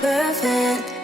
perfect.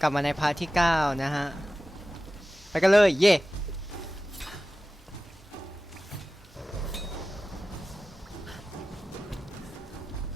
กลับมาในพาร์ทที่ 9 นะฮะ ไปกันเลย เย่ yeah!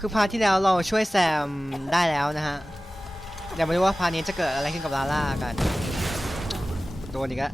คือพาที่แล้วเราช่วยแซมได้แล้วนะฮะ เดี๋ยวมาดูว่าพานี้จะเกิดอะไรขึ้นกับลาล่ากัน โดนอีกแล้ว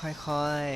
ค่อย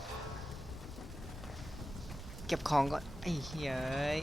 ๆ เก็บของก่อนไอ้เฮ้ย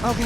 เอ้ยโอเค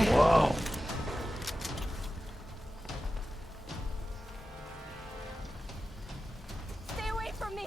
Stay away from me!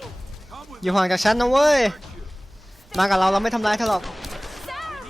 อยู่ห่างจากฉันนะเว้ย มากับเราเราไม่ทำร้ายเธอหรอก Sam!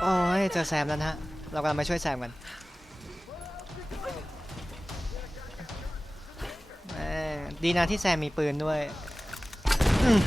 โอ้ยเจอแซมแล้วนะฮะ เรากำลังมาช่วยแซมกันแม่งดีนะที่แซมมีปืนด้วยอืม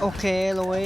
โอเคเลย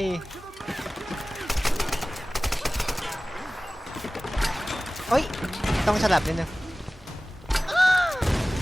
เอ้ย ต้องฉลับนิดนึง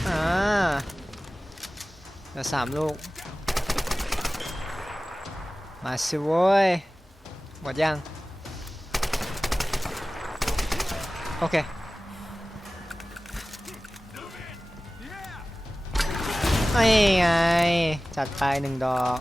อ่าเหลือสามลูก มาสิโว้ย หมดยัง โอเคไอ้ไง จัดไปหนึ่งดอก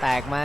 แตกไหม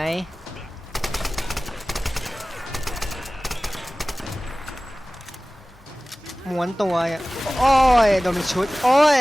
ม้วนตัวเนี่ยโอ้ยโดนเป็นชุด โอ้ย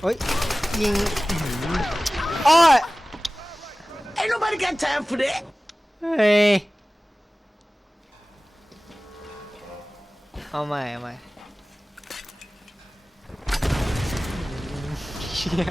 เฮ้ยยิงอื้อหือโอ้ย Ain't nobody got time for that. เฮ้ย เอาใหม่เอาใหม่อืมเชี่ย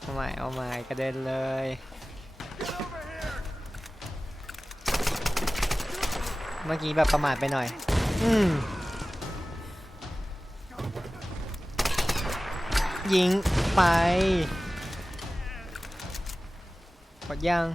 เอาใหม่เอาใหม่กระเด็นเลย เมื่อกี้แบบประมาทไปหน่อย อืมยิงไปหมดยัง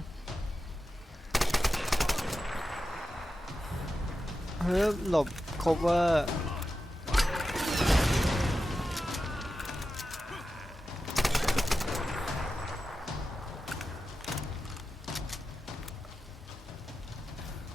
เฮ้ยหลบ cover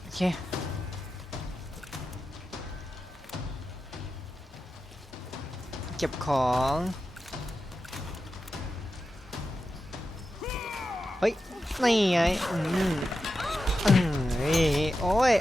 โอเค เก็บของ เฮ้ย นี่ไง อืมอืมโอ้ย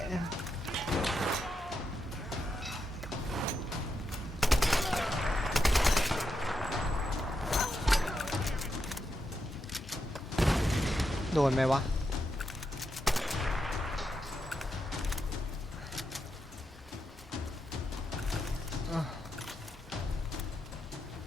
โดนไหมวะ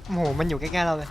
โอ้โห มันอยู่ใกล้ๆเราเลย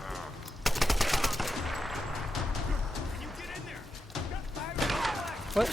เฮ้ย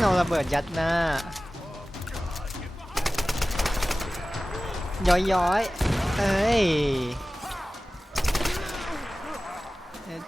เอาระเบิดยัดหน้าย้อยย้อยๆ เอ้ย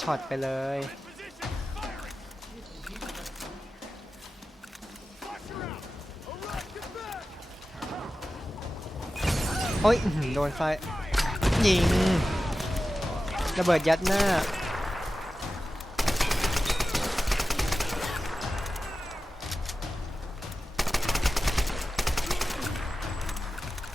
ช็อตไปเลยโอ้ยโดนไฟ ยิง ระเบิดยัดหน้า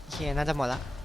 โอเค น่าจะหมดละ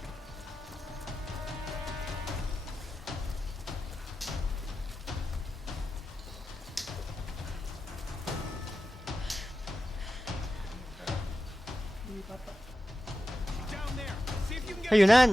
ไปอยู่นั่น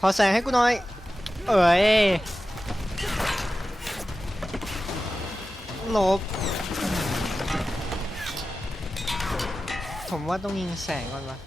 ขอแสงให้กูหน่อย เอ้ยหลบ ผมว่าต้องยิงแสงก่อนวะ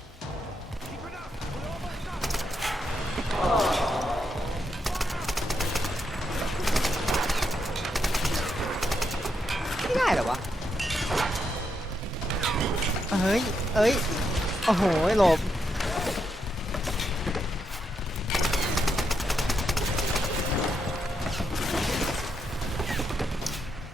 ไม่ได้เหรอวะ เฮ้ย เอ้ย โอ้โหหลบ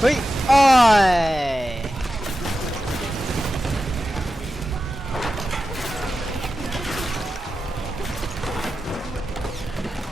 เฮ้ยโอ้ย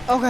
โอเค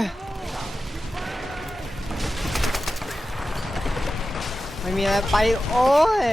ไม่มีอะไรไป โอ้ย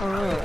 เออเออ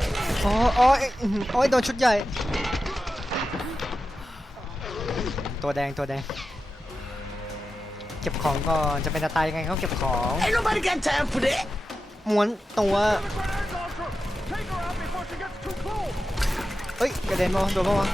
เออโอ้โอ้ยอื้อหือโอ้ยโดนชุดใหญ่ ตัวแดงตัวแดง เก็บของก่อนจะเป็นจะตายยังไงเขาเก็บของ Ain't nobody got time for that. ม้วนตัวเฮ้ยกระเด็นมาโดนมาวะ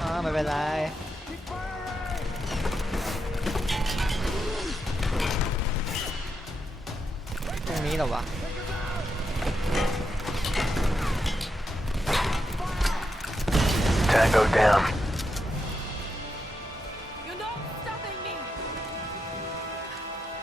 อ่าไม่เป็นไรตรงนี้เหรอวะ down. You're not stopping me.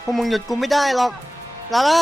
พวกมึงหยุดกูไม่ได้หรอก ลาล่า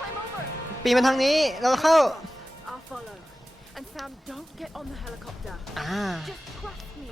Climb over. ปีนมาทางนี้ เราเข้า I'll follow. And Sam, don't get on the helicopter. อ่า Just trust me.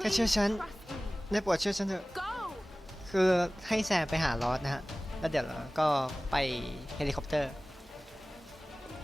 แค่เชื่อ Please ฉัน trust me. ได้โปรดเชื่อฉันเถอะ Go. คือให้แซมไปหาลอสนะฮะ แล้วเดี๋ยวเราก็ไปเฮลิคอปเตอร์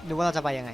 ดูว่าเราจะไปยังไง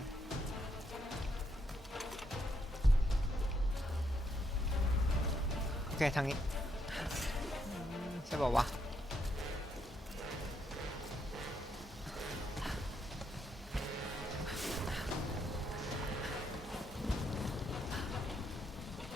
เคทางนี้ ใช่บอกว่าวะ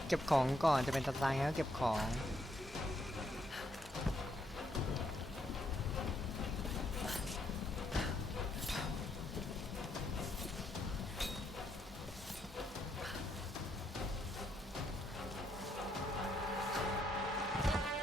เก็บของก่อนจะเป็นตารางแล้วเก็บของ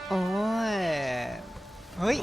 โอ้ย เฮ้ย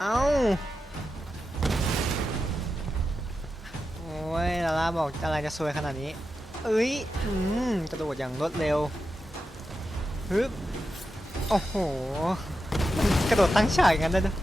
เอ้า โอ้ย ลาล่าบอกอะไรจะซวยขนาดนี้ เอ้ย อืม กระโดดอย่างรวดเร็ว ฮึบ โอ้โหมันกระโดดตั้งฉากอย่างนั้นเลยนะ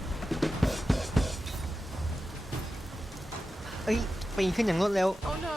เอ้ย ปีนขึ้นอย่างรวดเร็ว Oh no.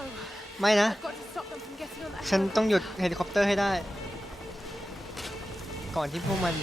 ไม่นะ I've got to stop them from getting on that ฉัน helicopter. ต้องหยุดเฮลิคอปเตอร์ให้ได้ ก่อนที่พวกมัน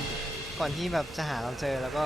ก่อนที่แบบจะหาเราเจอแล้วก็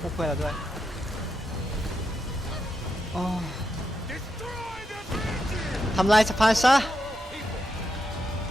พวกเพื่อนเราด้วยโอ้ทำลายสะพานซะ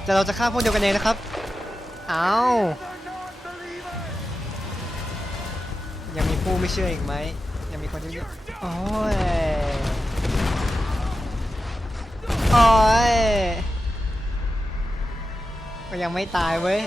แต่เราจะฆ่าพวกเดียวกันเองนะครับเอายังมีผู้ไม่เชื่ออีกไหมยังมีคนที่โอ้ยโอ้ยก็ยังไม่ตายเว้ย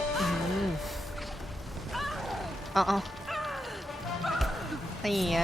เอาเอาไอ้ไง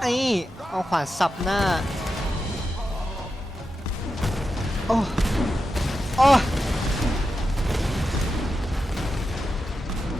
ไอ้เอาขวานสับหน้า โอ้โอ้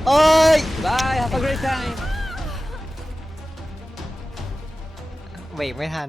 โอ้ย Bye, have a great time. เบรกไม่ทัน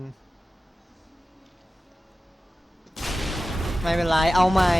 ไม่เป็นไร เอาใหม่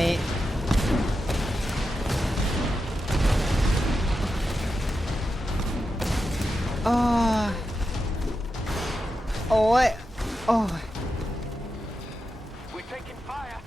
โอ้ย โอ้ย โอ้ย We're taking fire.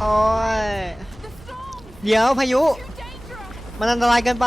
โอ้ย The storm. เดี๋ยวพายุ Too dangerous. มันอันตรายเกินไป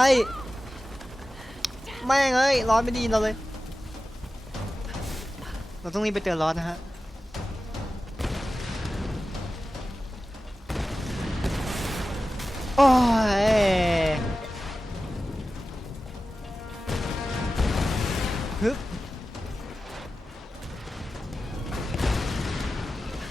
แม่งเอ้ยร้อนไม่ดีเราเลย เราต้องรีบไปเตือนร้อนนะฮะโอ้ย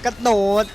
กระโดด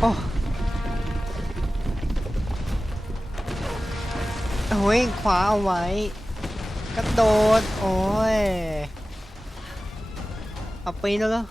โอ้โอ้ยขวาเอาไว้ กระโดด โอ้ย เอาปีนแล้ว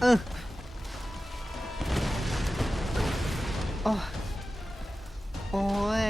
เอเออโอ้ย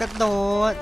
กระโดด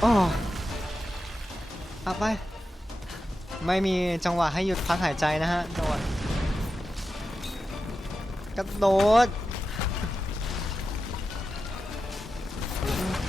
โอ้เอาไป ไม่มีจังหวะให้หยุดพักหายใจนะฮะจังหวะกระโดด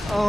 โอ้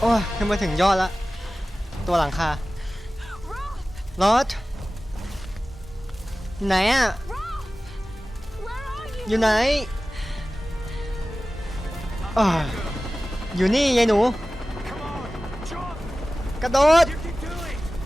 โอ้ยขึ้นมาถึงยอดแล้วตัวหลังคา รอดไหนอะอยู่ไหนออยู่นี่ยายหนู กระโดด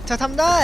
เธอทำได้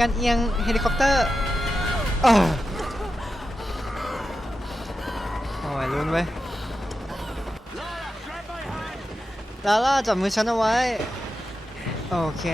การเอียงเฮลิคอปเตอร์อ่าโอ้ยลุ้นไว้ย Grab my hand. ลาล่าจับมือฉันเอาไว้ โอเค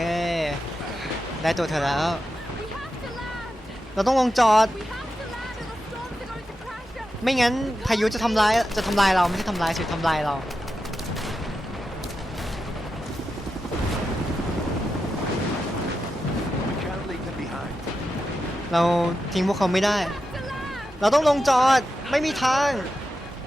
ได้ตัวเธอแล้ว We have to land. เราต้องลงจอด We have to land, or the storms are going to crash us. ไม่งั้นพายุจะทำลาย จะทำลายเรา ไม่ใช่ทำลายสิทำลายเรา We can't leave them behind. เราทิ้งพวกเขาไม่ได้ เราต้องลงจอด ไม่มีทาง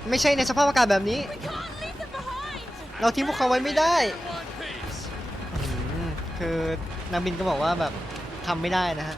ไม่ใช่ในสภาพอากาศแบบนี้ เราทิ้งพวกเขาไว้ไม่ได้คือนักบินก็บอกว่าแบบทำไม่ได้นะฮะ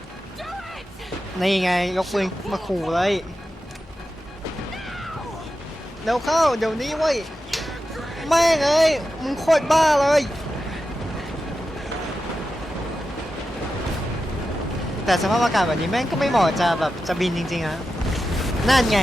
นี่ไงยกปืนมาขู่เลยเร็วเข้าเดี๋ยวนี้เว้ยแม่งเอ้ยมึงโคตรบ้าเลย แต่สภาพอากาศแบบนี้แม่งก็ไม่เหมาะจะแบบจะบินจริงๆฮะนั่นไง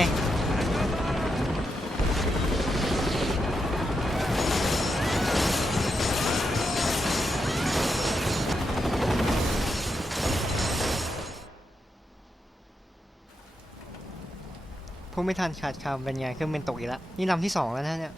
พูดไม่ทันขาดคำเป็นไงเครื่องเป็นตกอีกแล้ว นี่ลำที่สองแล้วนะเนี่ย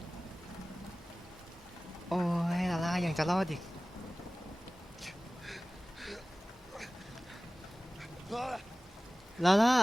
โอ้ยลาล่ายังจะรอดอีก ลาล่า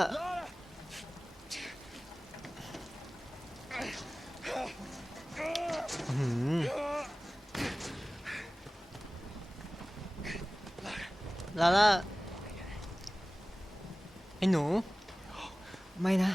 ลาล่าไอ้หนู ไม่นะ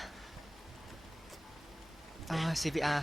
อ่า CPR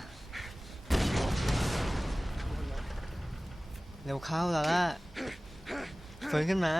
เร็วเข้าลาล่าฟื้นขึ้นมา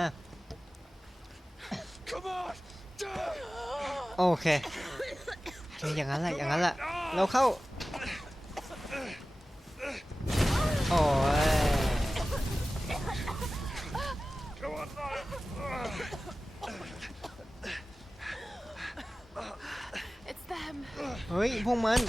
Come on. โอเคโอเคอย่างนั้นแหละอย่างนั้นแหละเราเข้าโอ้ยเฮ้ยพวกมัน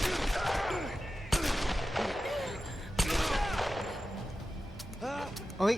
เฮ้ย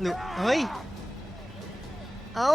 หนูเฮ้ย เอ้า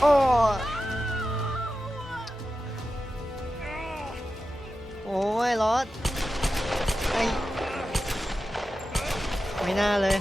โอ้โอ้ยรอดไอไม่น่าเลย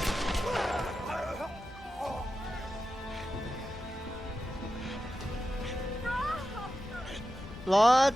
รอด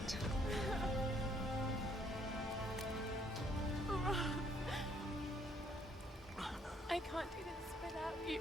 I can't do this without you.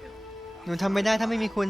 หนูทำไม่ได้ถ้าไม่มีคุณ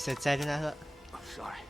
เสียใจด้วยนะ I'm sorry.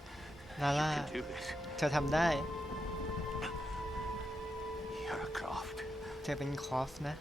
ลาล่า You can do this. เธอทำได้ You're a Croft. เธอเป็นคอฟนะ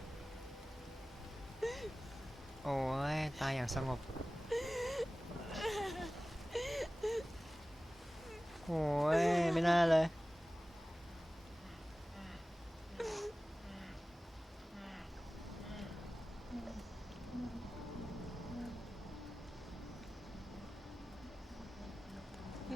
โอ้ย ตายอย่างสงบ โอ้ย ไม่น่าเลย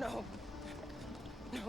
No. No.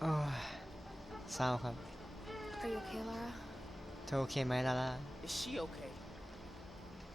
โอ้ยเศร้าครับ Are you okay, Lara? เธอโอเคไหมลาล่า Is she okay?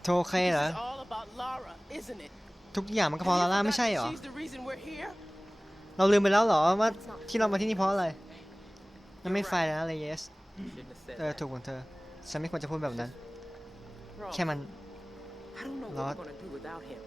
เธอโอเคเหรอ This is all about Lara, isn't it? ทุกอย่างมันก็เพราะลาล่าไม่ใช่เหรอ She's the reason we're here. เราลืมไปแล้วเหรอว่าที่เรามาที่นี่เพราะอะไรนั่นไม่ไฟล์นะเลย yes Shouldn't have said เออ that. ถูกของเธอ ฉันไม่ควรจะพูดแบบนั้น Rob, แค่มัน I don't know what Lot. we're gonna do without him.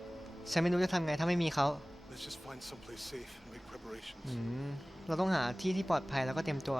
ฉันไม่รู้จะทำไงถ้าไม่มีเขา Let's just find someplace safe and make preparations. อืม เราต้องหาที่ที่ปลอดภัยแล้วก็เตรียมตัว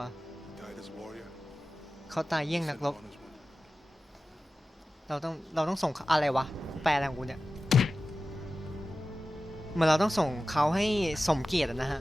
He died as a warrior. เขาตายเยี่ยงนักรบ เราต้องเราต้องส่งอะไรวะ แปลอะไรของกูเนี่ยเหมือนเราต้องส่งเขาให้สมเกียรตินะฮะ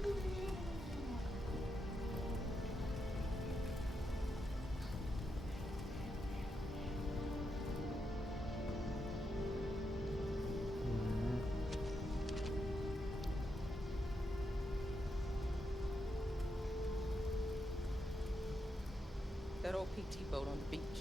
old PT boat on the beach.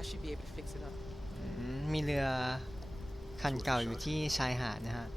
I should be able to fix it up. อืมมีเรือคันเก่าอยู่ที่ชายหาดนะฮะ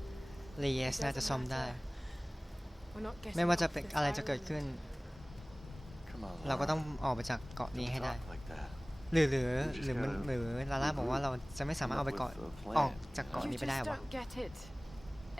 เลเยสน่าจะซ่อมได้ We're not getting ไม่ว่าจะ off เป็น this อะไรจะเกิด island. ขึ้น Come on, เราก็ Lara. ต้องออกไปจากเกาะนี้ Don't ให้ได้ talk like that. หรือหรือหรือมันหรือลาล่าบอกว่าเราจะไม่สามารถเอาไปเกาะ Come up with a ออก plan. จากเกาะ You นี้ไปได้ just วะ don't get it.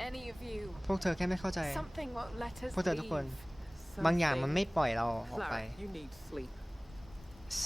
Any of you. พวกเธอแค่ไม่เข้าใจ Something won't let us พวกเธอทุกคน leave. บางอย่างมันไม่ปล่อยเราออกไป Clara, you need sleep.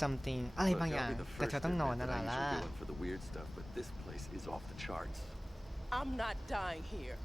something อะไร Look, บางอ I'll ย่าง be the แต่เธอ first ต้อง to นอน admit นะ that ลา I ล่า usually go in for the weird stuff, but this place is off the charts. I'm not dying here.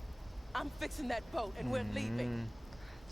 I'm fixing that boat and we're อื leaving. ม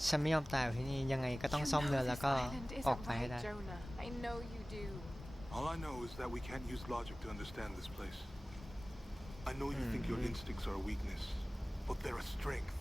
ฉันไม่ยอมตายอยู่ที่นี่ยังไงก็ต้อง You ซ่อม know เรือแล้ว this ก็ island isn't ออกไปให้ right, ได้ Jonah. I know you do. All I know is that we can't use logic to understand this place. I know you think your Mhm. instincts are a weakness, but they're a strength.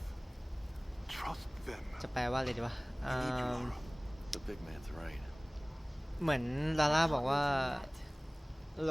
Trust them. จะแปลว่าอะไรดีวะ I อ่า need you, Lara. The big man's right. เหมือนลาล่าบอกว่าโล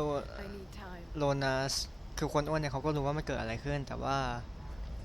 โลนัสคือคนอ้วนเนี่ยเขาก็รู้ว่ามันเกิดอะไรขึ้น แต่ว่า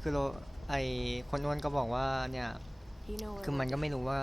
คือโลไอคนอ้วนก็บอกว่าเนี่ยคือมันก็ไม่รู้ว่า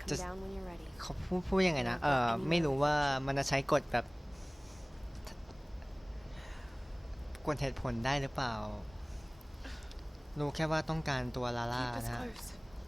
Come just- down when you're ready. เขาพูดพูดยังไงนะเออไม่รู้ว่ามันจะใช้กฎแบบกฎเหตุผลได้หรือเปล่า รู้แค่ว่าต้องการตัวลาล่านะ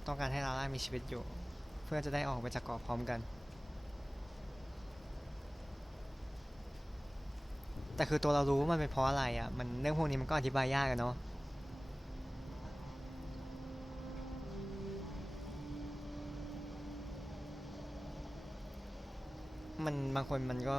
ต้องการให้ลาล่ามีชีวิตอยู่ เพื่อจะได้ออกไปจากเกาะพร้อมกัน แต่คือตัวเรารู้ว่ามันเป็นเพราะอะไรอะ มันเรื่องพวกนี้มันก็อธิบายยากอะเนาะมันบางคนมันก็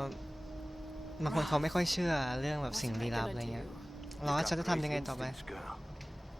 บางคนเขาไม่ค่อยเชื่อเรื่องแบบ What สิ่ง am I ลี้ลับ gonna อะไรเงี้ย do? รอ You ฉัน got จะทำยังไง crazy ต่อไป instincts, girl.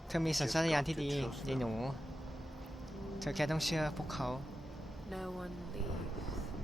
เธอมีสัญชาตญาณที่ดียายหนู เธอแค่ต้องเชื่อพวกเขา No one leaves.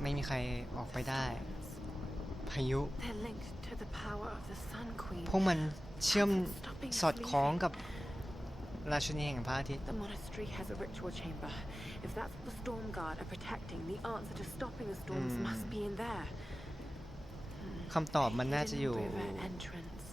ไม่มีใครออกไปได้ พายุ They're linked to the power of the Sun Queen. พวกมันเชื่อม Stopping us สอดคล้อง leaving. กับราชินีแห่งพระอาทิตย์ The monastery has a ritual chamber. If that's what the Storm Guard are protecting, the answer to stopping the storms Hmm. must be in there. คำตอบมันน่าจะอยู่ Hidden river entrance.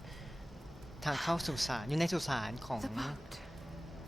ทางเข้าสุสานอยู่ในสุสานของ The boat.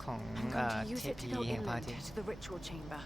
ของ I'm เอ่อ going to use เท it to พี go แห่งพระอา inland ทิตย์ to the ritual chamber.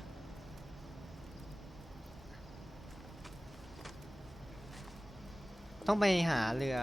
ต้องไปหาเรือ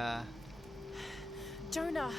Jonah!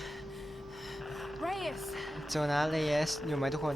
Reyes! โจนาเลสอยู่ไหมทุกคน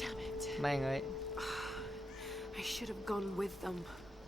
Damn it. ไม่เงย I should have gone with them.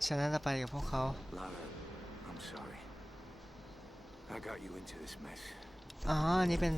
ฉันน่าจะไปกับพวกเขา Lara, I'm sorry. I got you into this mess. อ๋อ อันนี่เป็น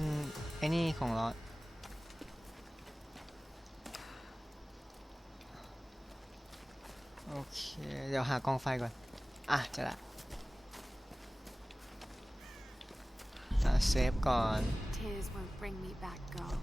ไอ้นี่ของลอสโอเค เดี๋ยวหากองไฟก่อน อะเจะละ อะเซฟก่อน Tears won't bring me back, girl.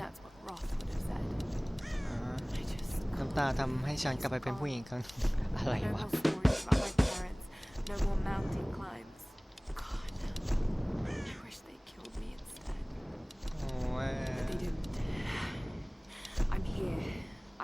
That's what Roth would have said. อ่า I just น้ำตาทำให้ฉันกลับไปเป็นผู้หญิงอีกครั้ง อะไร No วะ more stories about my parents. No more mountain climbs.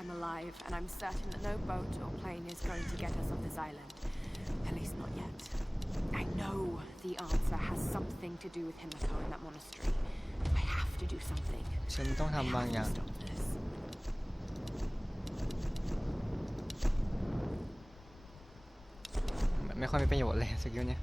I'm alive, and I'm certain that no boat or plane is going to get us off this island. At least not yet. I know the answer has something to do with Himiko in that monastery. I have to do something. ฉันต้อง I ทำบาง have อ to ย่าง stop this. แบบไม่ค่อยมีประโยชน์เลยสกิลเนี่ย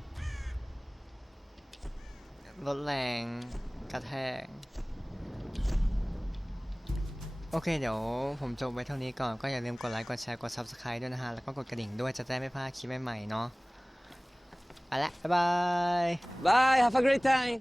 ลดแรงกระแทก โอเค เดี๋ยวผมจบไว้เท่านี้ก่อน ก็อย่าลืมกดไลค์ กดแชร์ กด Subscribe ด้วยนะฮะ แล้วก็กดกระดิ่งด้วยจะได้ไม่พลาดคลิปใหม่ๆเนาะไปละ บ๊ายบาย Bye. Have a great time.